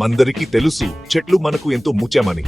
మందరికీ తెలుసు చెట్లు మనకు ఎంతో ముఖ్యమని.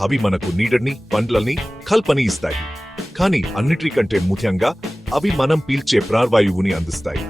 అవి మనకు నీడని పండ్లని కల్పని ఇస్తాయి. కానీ అన్నిటికంటే ముఖ్యంగా అవి మనం పీల్చే ప్రాణవాయువుని అందిస్తాయి.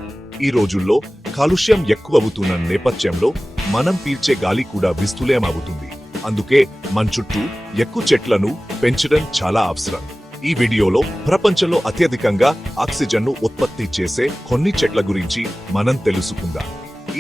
ఈ రోజుల్లో కాలుష్యం ఎక్కువ అవుతున్న నేపథ్యంలో మనం పీల్చే గాలి కూడా విస్తులేం అవుతుంది అందుకే మన చుట్టూ ఎక్కువ చెట్లను పెంచడం చాలా అవసరం. ఈ వీడియోలో ప్రపంచంలో అత్యధికంగా ఆక్సిజన్ను ఉత్పత్తి చేసే కొన్ని చెట్ల గురించి మనం తెలుసుకుందాం.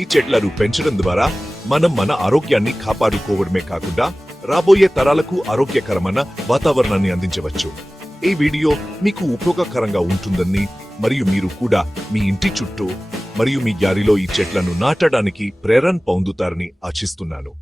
ఈ చెట్లను పెంచడం ద్వారా మనం మన ఆరోగ్యాన్ని కాపాడుకోవడమే కాకుండా రాబోయే తరాలకు ఆరోగ్యకరమైన వాతావరణాన్ని అందించవచ్చు. ఈ వీడియో మీకు ఉపయోగకరంగా ఉంటుందని మరియు మీరు కూడా మీ ఇంటి చుట్టూ మరియు మీ గ్యారీలో ఈ చెట్లను నాటడానికి ప్రేరణ పొందుతారని ఆశిస్తున్నాను.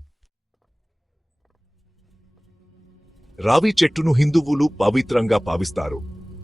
రావి చెట్టును హిందువులు పవిత్రంగా భావిస్తారు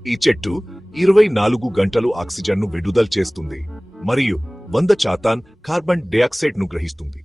ఈ చెట్టు ఇరవై నాలుగు గంటలు ఆక్సిజన్ను విడుదల చేస్తుంది మరియు వంద చాతాన్ కార్బన్ డైఆక్సైడ్ను గ్రహిస్తుంది.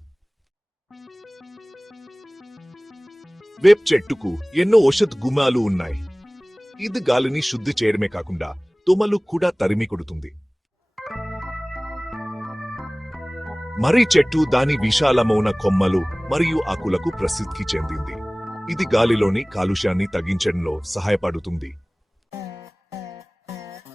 వేప్ చెట్టుకు ఎన్నో ఔషధ గుణాలు ఉన్నాయి. ఇది గాలిని శుద్ధి చేయడమే కాకుండా తుమలు కూడా తరిమి కొడుతుంది. మర్రి చెట్టు దాని విశాలమైన కొమ్మలు మరియు ఆకులకు ప్రసిద్ధి చెందింది. ఇది గాలిలోని కాలుష్యాన్ని తగ్గించడంలో సహాయపడుతుంది.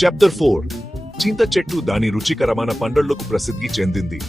చాప్టర్ ఫోర్ చింత చెట్టు దాని రుచికరమైన పండ్లకు ప్రసిద్ధి చెందింది.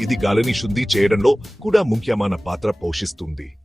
ఇది గాలిని శుద్ధి చేయడంలో కూడా ముఖ్యమైన పాత్ర పోషిస్తుంది.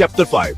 చాప్టర్ ఫైవ్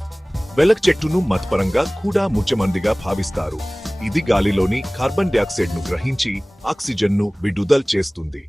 వెలక్ చెట్టును మతపరంగా కూడా ముఖ్యమందిగా భావిస్తారు. ఇది గాలిలోని కార్బన్ డైఆక్సైడ్ను గ్రహించి ఆక్సిజన్ను విడుదల చేస్తుంది.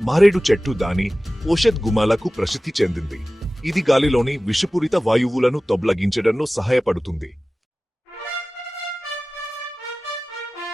మారేడు చెట్టు దాని ఓషధ్ గుమాలకు ప్రసిద్ధి చెందింది. ఇది గాలిలోని విషపూరిత వాయువులను తొబ్లగించడంలో సహాయపడుతుంది.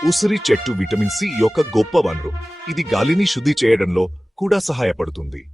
ఉసిరి చెట్టు విటమిన్ సి యొక్క గొప్ప వనరు. ఇది గాలిని శుద్ధి చేయడంలో కూడా సహాయపడుతుంది.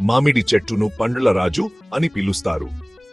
మామిడి చెట్టును పండ్ల రాజు అని పిలుస్తారు.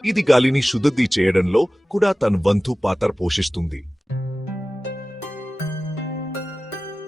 ఇది గాలిని శుద్ధి చేయడంలో కూడా తన వంతు పాత్ర పోషిస్తుంది.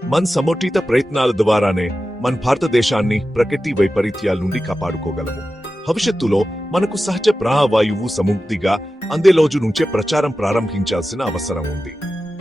మన సమోటిత ప్రయత్నాల ద్వారానే మన భారతదేశాన్ని ప్రకృతి వైపరీత్యాల నుండి కాపాడుకోగలము. భవిష్యత్తులో మనకు సహజ ప్రాణవాయువు సముక్తిగా అందే రోజు నుంచే ప్రచారం ప్రారంభించాల్సిన అవసరం ఉంది.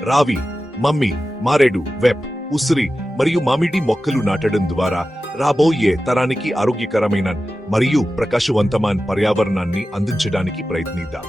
రావి మమ్మీ మారేడు వెప్ ఉసిరి మరియు మామిడి మొక్కలు నాటడం ద్వారా రాబోయే తరానికి ఆరోగ్యకరమైన మరియు ప్రకాశవంతమైన పర్యావరణాన్ని అందించడానికి ప్రయత్నిద్దాం.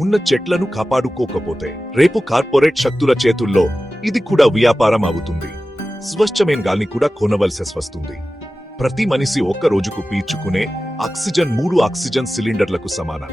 ఉన్న చెట్లను కాపాడుకోకపోతే రేపు కార్పొరేట్ శక్తుల చేతుల్లో ఇది కూడా వ్యాపారం అవుతుంది. స్వచ్ఛమైన గాలిని కూడా కొనవలసి వస్తుంది. ప్రతి మనిషి ఒక్క రోజుకు పీల్చుకునే ఆక్సిజన్ మూడు ఆక్సిజన్ సిలిండర్లకు సమానం.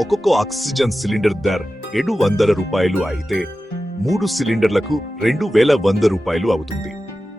ఒక్కొక్క ఆక్సిజన్ సిలిండర్ ధర ఏడు వందల రూపాయలు అయితే మూడు సిలిండర్లకు రెండు వేల వంద రూపాయలు అవుతుంది.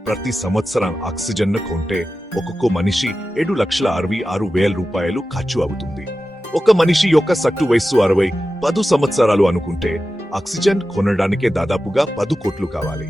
ప్రతి సంవత్సరం ఆక్సిజన్ కొంటే ఒక్కొక్క మనిషి ఏడు లక్షల అరవై ఆరు వేల రూపాయలు ఖర్చు అవుతుంది. ఒక మనిషి యొక్క సట్టు వయస్సు అరవై పదు సంవత్సరాలు అనుకుంటే ఆక్సిజన్ కొనడానికే దాదాపుగా పదు కోట్లు కావాలి.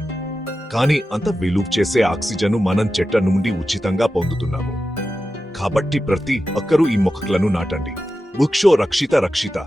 కానీ అంత విలువ చేసే ఆక్సిజన్ మనం చెట్ల నుండి ఉచితంగా పొందుతున్నాము. కాబట్టి ప్రతి ఒక్కరూ ఈ మొక్కలను నాటండి. వృక్షో రక్షిత రక్షిత.